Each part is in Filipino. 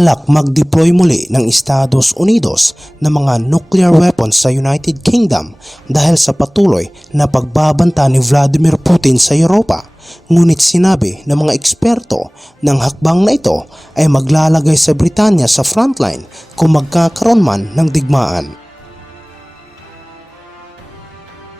balak mag-deploy muli ng Estados Unidos ng mga nuclear weapons sa United Kingdom dahil sa patuloy na pagbabanta ni Vladimir Putin sa Europa. Ngunit sinabi ng mga eksperto ng hakbang na ito ay maglalagay sa Britanya sa frontline kung magkakaroon man ng digmaan.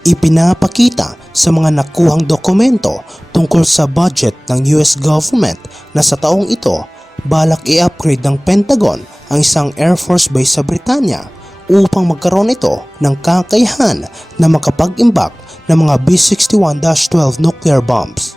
Ipinapakita sa mga nakuhang dokumento tungkol sa budget ng US government na sa taong ito balak i-upgrade ng Pentagon ang isang Air Force base sa Britanya upang magkaroon ito ng kakayahan na makapag-imbak ng mga B-61-12 nuclear bombs.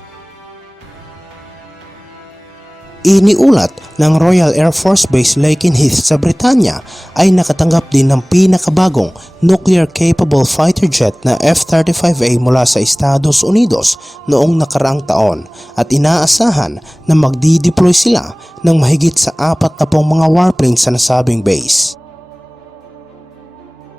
Iniulat ng Royal Air Force Base Lakenheath sa Britanya ay nakatanggap din ng pinakabagong nuclear-capable fighter jet na F-35A mula sa Estados Unidos noong nakaraang taon at inaasahan na magdi-deploy sila ng mahigit sa apat na pong mga warplanes sa nasabing base.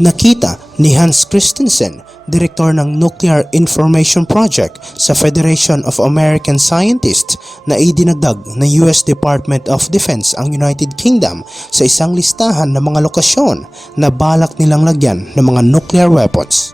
Nakita ni Hans Christensen, direktor ng Nuclear Information Project sa Federation of American Scientists na idinagdag ng US Department of Defense ang United Kingdom sa isang listahan ng mga lokasyon na balak nilang lagyan ng mga nuclear weapons.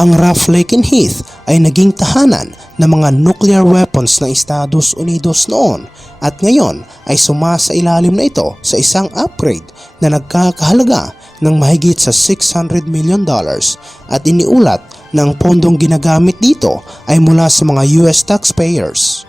Ang Rough Lake and Heath ay naging tahanan ng mga nuclear weapons ng Estados Unidos noon at ngayon ay sumasa ilalim na ito sa isang upgrade na nagkakahalaga ng mahigit sa 600 million dollars at iniulat ng pondong ginagamit dito ay mula sa mga US taxpayers.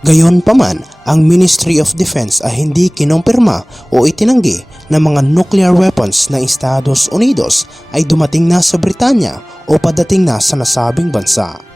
Gayon pa man, ang Ministry of Defense ay hindi kinumpirma o itinanggi na mga nuclear weapons ng Estados Unidos ay dumating na sa Britanya o padating na sa nasabing bansa.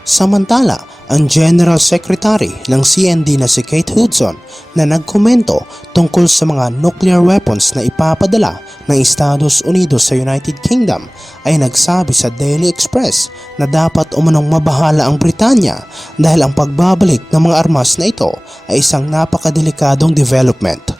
Samantala, ang General Secretary ng CND na si Kate Hudson na nagkomento tungkol sa mga nuclear weapons na ipapadala ng Estados Unidos sa United Kingdom ay nagsabi sa Daily Express na dapat umanong mabahala ang Britanya dahil ang pagbabalik ng mga armas na ito ay isang napakadelikadong development.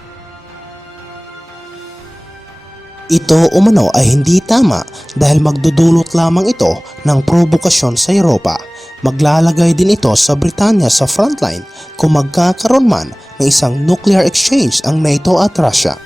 Ito umano ay hindi tama dahil magdudulot lamang ito ng provokasyon sa Europa. Maglalagay din ito sa Britanya sa frontline kung magkakaroon man ng isang nuclear exchange ang NATO at Russia.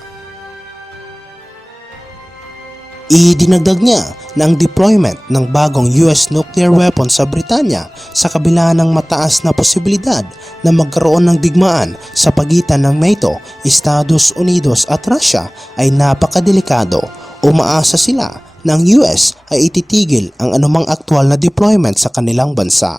Idinagdag niya na ang deployment ng bagong US nuclear weapon sa Britanya sa kabila ng mataas na posibilidad na magkaroon ng digmaan sa pagitan ng NATO, Estados Unidos at Russia ay napakadelikado. Umaasa sila ang US ay ititigil ang anumang aktwal na deployment sa kanilang bansa.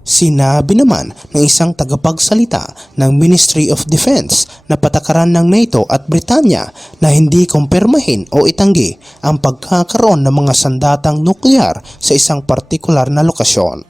Sinabi naman ng isang tagapagsalita ng Ministry of Defense na patakaran ng NATO at Britanya na hindi kumpirmahin o itanggi ang pagkakaroon ng mga sandatang nuklear sa isang partikular na lokasyon.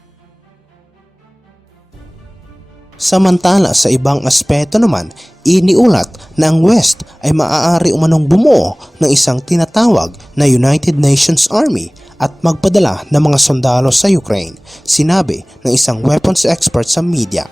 Samantala sa ibang aspeto naman, iniulat na West ay maaari umanong bumuo ng isang tinatawag na United Nations Army at magpadala ng mga sundalo sa Ukraine, sinabi ng isang weapons expert sa media.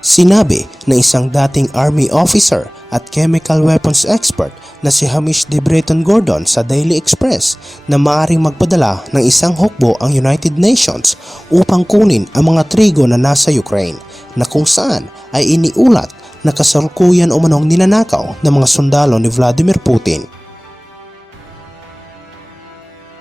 Sinabi ng isang dating army officer at chemical weapons expert na si Hamish de Breton Gordon sa Daily Express na maaring magpadala ng isang hukbo ang United Nations upang kunin ang mga trigo na nasa Ukraine na kung saan ay iniulat na kasalukuyan umanong ninanakaw ng mga sundalo ni Vladimir Putin.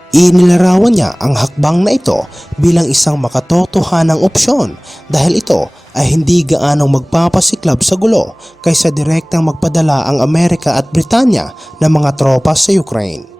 Inilarawan niya ang hakbang na ito bilang isang makatotohanang opsyon dahil ito ay hindi gaanong magpapasiklab sa gulo kaysa direktang magpadala ang Amerika at Britanya ng mga tropa sa Ukraine.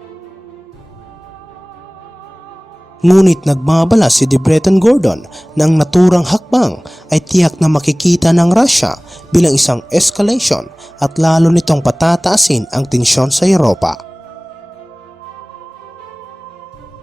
Ngunit nagbabala si De Breton Gordon ng naturang hakbang ay tiyak na makikita ng Russia bilang isang escalation at lalo nitong patataasin ang tensyon sa Europa.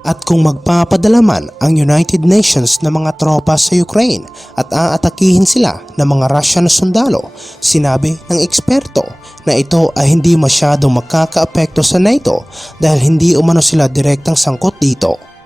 At kung magpapadala man ang United Nations ng mga tropa sa Ukraine at aatakihin sila ng mga Russian sundalo, sinabi ng eksperto na ito ay hindi masyadong makakaapekto sa NATO dahil hindi umano sila direktang sangkot dito.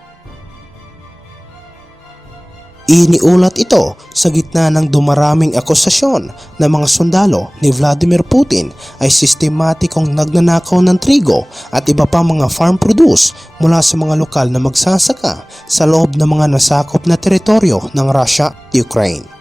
Iniulat ito sa gitna ng dumaraming akusasyon na mga sundalo ni Vladimir Putin ay sistematikong nagnanakaw ng trigo at iba pa mga farm produce mula sa mga lokal na magsasaka sa loob ng mga nasakop na teritoryo ng Russia at Ukraine.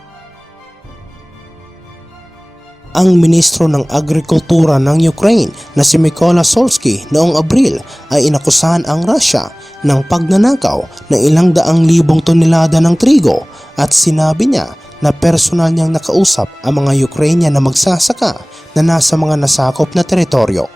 Ang ministro ng agrikultura ng Ukraine na si Mykola Solsky noong Abril ay inakusahan ang Russia ng pagnanakaw ng ilang daang libong tonelada ng trigo at sinabi niya na personal niyang nakausap ang mga Ukrainian na magsasaka na nasa mga nasakop na teritoryo.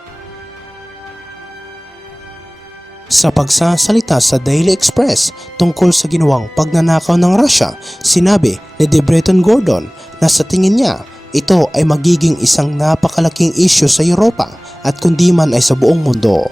Sa pagsasalita sa Daily Express tungkol sa ginawang pagnanakaw ng Russia, sinabi ni De Breton Gordon na sa tingin niya ito ay magiging isang napakalaking issue sa Europa at kundi man ay sa buong mundo.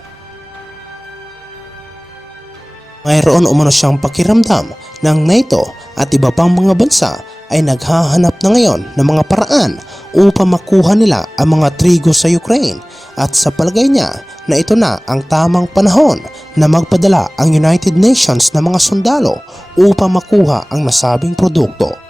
Mayroon umano siyang pakiramdam ng NATO at iba pang mga bansa ay naghahanap na ngayon ng mga paraan upang makuha nila ang mga trigo sa Ukraine at sa palagay niya na ito na ang tamang panahon na magpadala ang United Nations ng mga sundalo upang makuha ang nasabing produkto.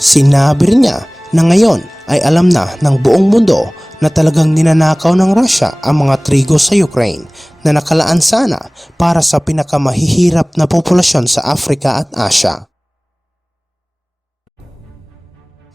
Sinabi rin niya na ngayon ay alam na ng buong mundo na talagang ninanakaw ng Russia ang mga trigo sa Ukraine na nakalaan sana para sa pinakamahihirap na populasyon sa Africa at Asia.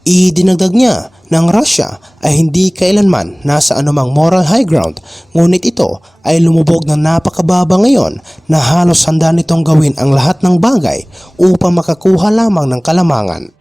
Idinagdag niya ng Russia ay hindi kailanman nasa anumang moral high ground ngunit ito ay lumubog ng napakababa ngayon na halos handa nitong gawin ang lahat ng bagay upang makakuha lamang ng kalamangan.